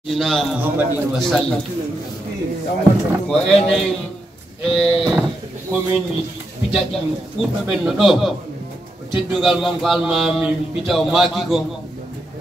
ina muhammadin wa محمد ko enen e commune pitaɗi ɓurɓe ɓen no ɗo. Teddugal manko ko almami pita o maaki ko.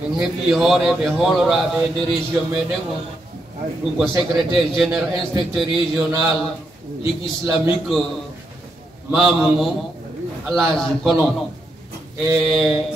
En heɓi hooreɓe hooloraɓe e nde région meɗen o. Ɗum ko secrétaire général inspecteur régional ligue islamique mamu o alhaji colon e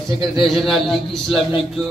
secrétaire général ligue islamique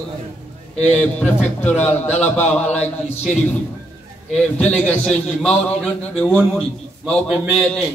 e préfectoral dalabaw alaji sérif e délégation ji mawɗi ɗon ɗiɓe wondi mawɓe meɗen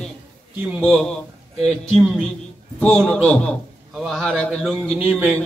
timbo e timmi fowno ɗo. Hawa hara ɓe longuinimen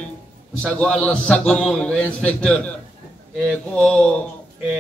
sago allah sago mon yo inspecteur e ko o e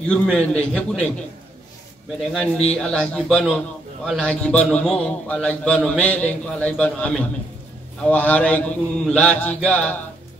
yurmede heɓuɗen. Mbeɗen andi alhaji bano ko alhaji bano mo on ko alhaji bano meɗen ko alhaji bano amen. Awa haray e ko ɗum laati ga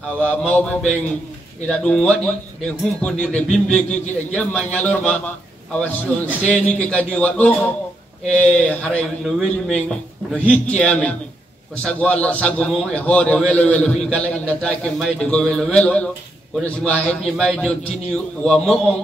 awa mawɓe ɓen ina ɗum waɗi ɗen humpodirde bimbekiiki ɗe jemma ñalorma. Awa on seenike kadi waɗo o e haray no weli men no hitti amen ko sago allah sago mum e hoore welo welo fi kala innatake mayde ko welo welo. Kono sima heɓi mayde o tini wa mo on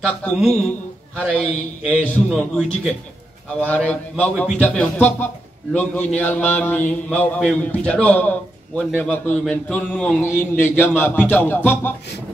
takko mum haray e sunon ɗuytike. Awa haray mawɓe pita ɓen fof longini almami mawɓe pita ɗo wonde makko yumen tolnu on inde jama pita on fof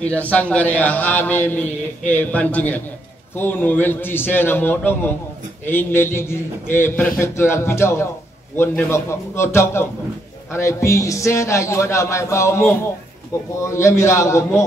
ila sangare a haamemi e bantingel fof no welti seena moɗon o e inde liggi e préfectural pita o wonde makko ɗo taw on. Haray e piiji seeɗaji waɗama e ɓaawa mom koko yamirago mo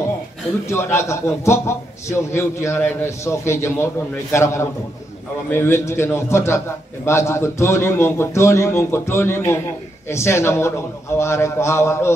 o rutti waɗaka kon fof si on hewti haray e no sokeje moɗon noye garam moɗon. min weltike noon fota ɓe mbaati ko tooli mon ko tooli mon ko tooli mon e seena moɗon awa hara ko hawa ɗo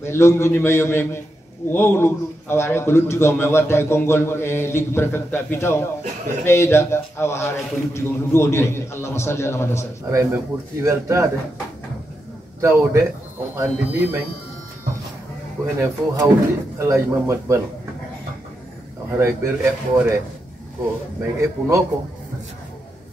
ɓe longinima yomin wowlu. Awa hara ko luttigol min watta e konngol e ligue préfecta pita on ɓe ɓeyda. Awa hara ko luttigol duwodire allahuma salli ala mada sallam. Aɓay min ɓurti weltade tawde on andini men ko enen fof hawti alaji mamadou bano. Awa haray ɓeru eɓɓore ko min eɓɓuno ko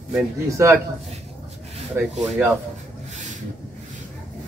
min diisaki haray ko yaafo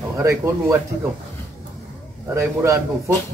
aw haray ko ɗum watti ɗon haray muran ɗum fof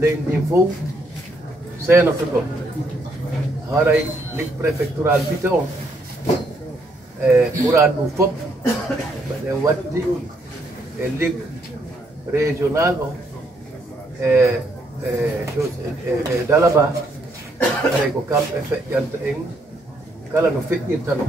leydi ndin fof seenoto ɗon haray ligue préfectoral bita on e muran ɗum fof mbaɗen watti e ligue régional o e e dalaba haray ko kamɓe feƴƴanta en kala no feƴƴirta no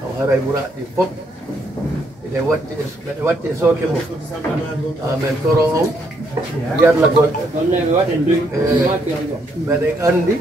taw haray muraɗi fof. Ene watti ene watti e, e sooke mo amen. Toro on. Yarlagol goɗɗo eh, meɗen anndi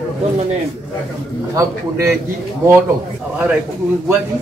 hakkundeji mooɗon. Aw haray ko ɗum waɗi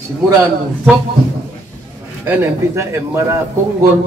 si muran ɗum fof. Enen mbita en mara konngol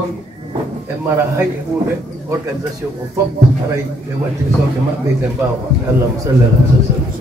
en mara hay hunde organisation o fof. Haray ɓe watti e sooke maɓɓe ten mbawa allahuma salli alah sa sallam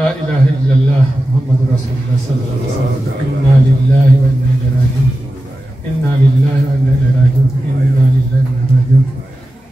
لا إله إلا الله محمد رسول الله صلى الله عليه وسلم. إنا لله وإنا إليه راجعون. إنا لله وإنا إليه راجعون. إنا لله وإنا إليه راجعون.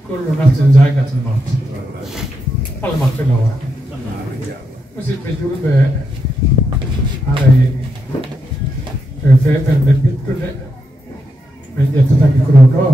كل نفس ذائقة الموت. اللهم اغفر له musidɓe julɓe haray e feɓerde ɓittude ɓe ƴettata micro ɗo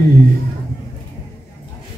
i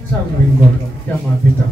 salmingol jama pita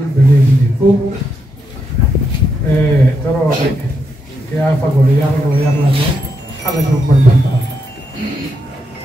yimɓe leydi ndi fof e toroɓe yafagol yarno yarlano ala jom mon banta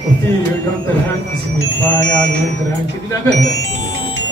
o fi yontere hanki simi fayaɗo yontere hanki ɗiɗaɓe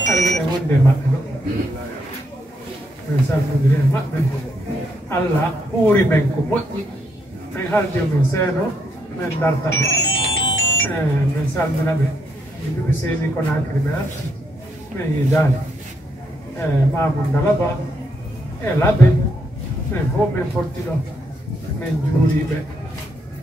aɗa wiɗa wonde maɓɓe ɗo min salmodiri e maɓɓe allah huuri men ko moƴƴi min haldi min seeno min dartaɓe min salminaɓe yimɓeɓe seedi konakiri ɓe min yidani e mamou dalaba e laɓe min fof min fortiɗo min juuriɓe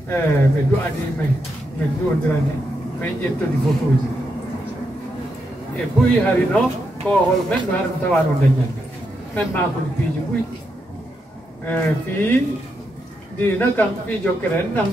e ɓe du'ani men min duwodirani min ƴettodi photo ji e buyi hari no kohol men ɗo haɗum tawano dañande min makodi piiji buyi e fii dina kam fii jokkeren ɗam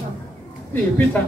fii pita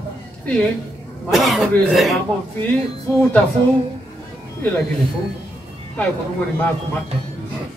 fii mamadouise mamon fii fuuta fuu ilagini fuu hay ko ɗum woni maako maɓɓe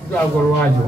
du'agol waajo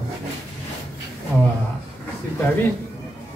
awa si tawi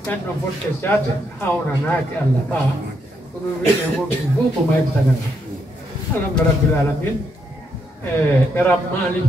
ɓen ɗon fotte caate hawnanaaki allah ɓaa ko ɗum wiɗe wonki fof ko mayde tagana alhamdu rabbil alamin e ɓeram maali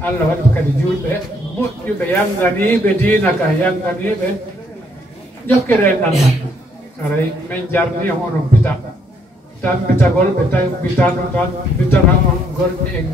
allah waɗi kadi julɓe moƴƴuɓe yanganiɓe diina ka yanganiɓe jokkere nanna aray min jarni on onon pita tan bitagol ɓe tawi bitano tan bitana on golɗe en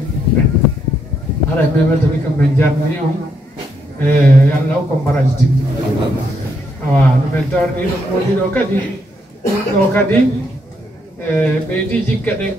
aray min weltani kam min jarni on e allah o ko mbaraji timmi awa no min tawrni ɗum moƴi ɗo kadi ɗo kadi e ɓeydi jikka ɗen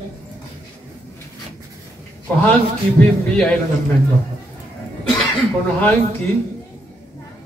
ko hanki bin mbiyayno ɗon men ɗo kono hanki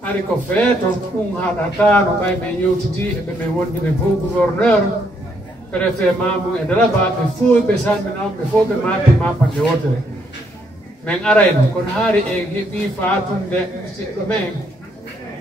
ari ko feeto ɗum haɗata no ɓay min yewtidi eɓe min wondi ɓe fof gouverneur préfet mamum e daraba ɓe fof ɓe salminama ɓe fof ɓe mati ma pande wotere min arayno kono haari e heeɓi fatunde musidɗo men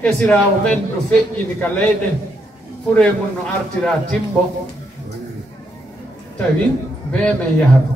esirawo men ɗo feƴƴini ka leyɗe fure mum no artira timbo. Tawi be men yaha to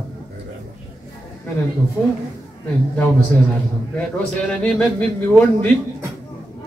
minen ɗo fuu min dawno senade ɗon ɓeɗo senani men min mi wondi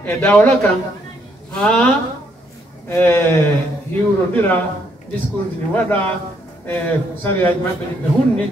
e dawla kan. Ha e hiwrodira discours ji ni waɗa e sariyaji maɓɓe ɗi ɓe hunni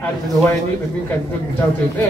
ari wayni wayniɓe min kadi tawto e ɓe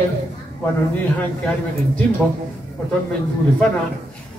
wano ni hanki hari meɗen timbo ko toon min juuli fana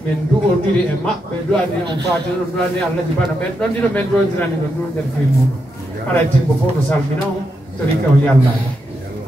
min dugodiri e maɓɓe duwani on faati ɗon duwani allahji bana ɓen ɗon ɗiɗo min rodirani ɗon ɗum nder firi muɗum aɗa timbo fof no salmina on to rika o yallaɗo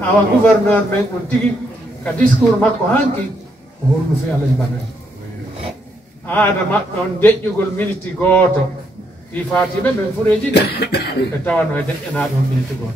awa gouverneur men on tigi ka discours makko hanki ko hollu Allah allahji bana aada maɓɓe on deƴƴugol miniti gooto ɗi faatiɓe min fureji ɗi ɓe tawano e deƴƴanaɓe on gooto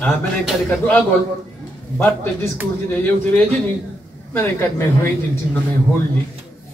a minen kadi ka du'agol batte discours ji ɗe yewtereji ɗi minen kadi min hoyɗintinno min holli.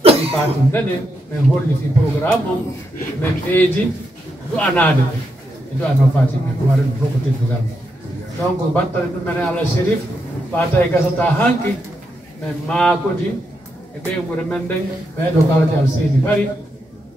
Ɗi fatum dane min holli fi programme on min ɓeydi du'anade e du'ano fatiɓe ko waɗa ɗum fof ko teddugal mum donc battane ɗum mene allah sérif fata e gasata hanki min maakodi e ɓeygure men ɗen ɓeɗo kalati al seydi bari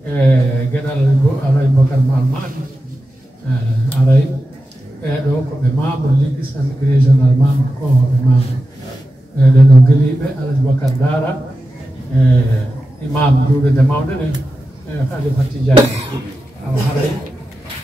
e gueɗal alay bocar mal mami aray ɓeɗo koɓe membre ligue islamique régional membre ko ɓe membre ɓeɗo no gueliɓe alaji bocar dara e imam juuɗede mawɗe ɗen halifa tidiani awa haray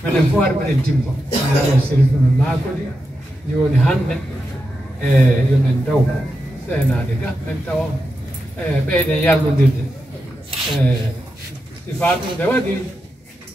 minen fof har meɗen timbo alalah sérif no maakodi joni hande e yomen daw senade ga men tawa e ɓeyden yallodirde e si fatude waɗi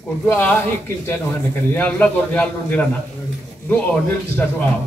ko du'a hikkinteno hande kadi yallagol yallodirana du o neldita du'a o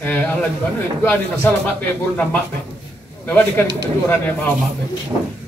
e allah jibanu en du'ani no sala maɓɓe e gurdam maɓɓe ɓe waɗi kadi koɓe du'orani e ɓaawa maɓɓe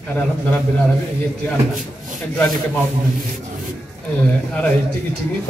kada alhamdulillah rabbil alamin en yetti allah en du'ani ke mawɗum e ara e tigi tigi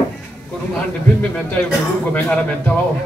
ko ɗum hande bimɓe men tawi mo wurgo men ara men tawa o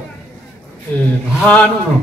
e no hanuno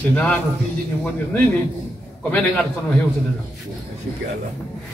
sina no piiji ɗin wonir ni ko menen artono hewtude ɗo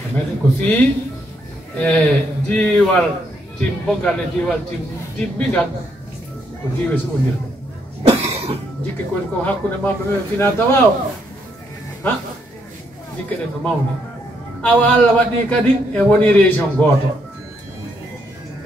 ko menen ko fii e diwal timbogal e diwal tim timbigal ko diwe so wonirɗo jikki koni ko hakkude mamɓe men fina tawa o ha jikke ɗen no mawni awa allah waɗi kadi e woni région goto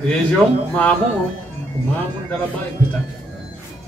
région mamum o ko mamum darama e pita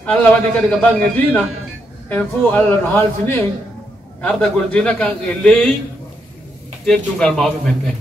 allah waɗi kadi ko bange dina en fof allah no halfini en ardagol dina kan e ley teddungal mawɓe men ɓen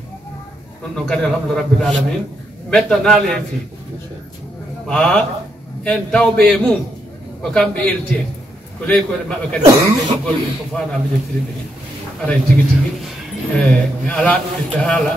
ɗum ɗon kadi alhamdulillah rabbil alamin mettanali hen fi ɓa en tawɓe e mum ko kamɓe elti en ko ley koɗe maɓɓe kadi golɓe ko fana jettiri ɓe aray tigui tigui e mi ala ɗum itte haala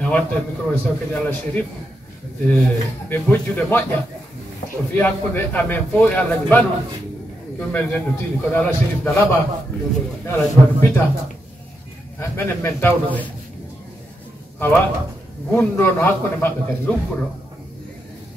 en watta micro e sow kadi allah chérif ɓe bojjude moƴƴa ko fi hakkude amen fof e allah banu ɗumen nen no tini kono ala sérif dalaɓa e ala bita ɓenen men tawno ɓe awa gunɗo no hakkunde maɓɓe kadi lugguɗo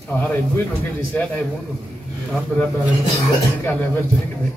awa haray buyno geli seeɗa e muɗum alhamdulillah rabbil alamin ko allah weltanike ɓe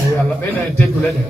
eyi allah ɓeyna e teddule ɗe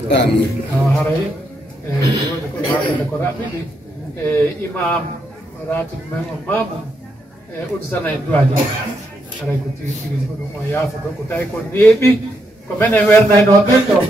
awa haray e woni ko haɗede ko raɓɓiɗi e imam ratib men o mamum e uditana en duwaji haray ko tiri tiri ko ɗum o yaafoto ko tawi ko neeɓi Convene verna en.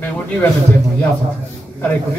Me uní en Jaffa. Para ir con.